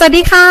สวัสดีค่ะ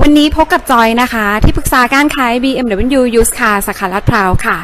วันนี้พบกับจอยนะคะ ที่ปรึกษาการขาย BMW Used Car สาขาลาดพร้าวค่ะ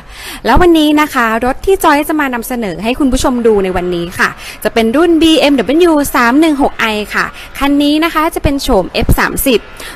แล้ววันนี้นะคะ รถที่จอยจะมานำเสนอให้คุณผู้ชมดูในวันนี้ค่ะ จะเป็นรุ่น BMW 316i ค่ะ คันนี้นะคะจะเป็นโฉม F30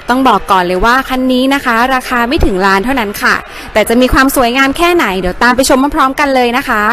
ต้องบอกก่อนเลยว่าคันนี้นะคะ ราคาไม่ถึงล้านเท่านั้นค่ะ แต่จะมีความสวยงามแค่ไหนเดี๋ยวตามไปชมพร้อมๆกันเลยนะคะ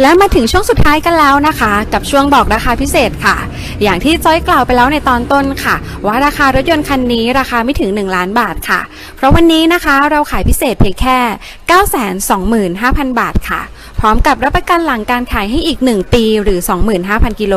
และมาถึงช่วงสุดท้ายกันแล้วนะคะ กับช่วงบอกราคาพิเศษค่ะ อย่างที่จ้อยกล่าวไปแล้วในตอนต้นค่ะ ว่าราคารถยนต์คันนี้ราคาไม่ถึง 1 ล้านบาทค่ะ เพราะวันนี้นะคะเราขายพิเศษเพียงแค่ 925,000 บาทค่ะ พร้อมกับรับประกันหลังการขายให้อีก 1 ปีหรือ 25,000 กิโล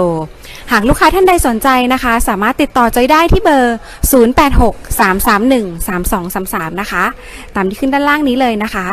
หากลูกค้าท่านใดสนใจนะคะ สามารถติดต่อจอยได้ที่เบอร์ 0863313233 นะคะ ตามที่ขึ้นด้านล่างนี้เลยนะคะ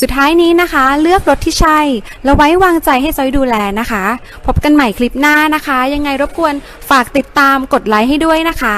สุดท้ายนี้นะคะ เลือกรถที่ใช่ แล้วไว้วางใจให้จอยดูแลนะคะ พบกันใหม่คลิปหน้านะคะ ยังไงรบกวนฝากติดตามกดไลค์ให้ด้วยนะคะ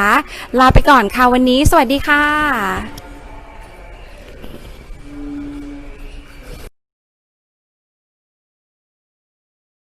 ลาไปก่อนค่ะวันนี้ สวัสดีค่ะ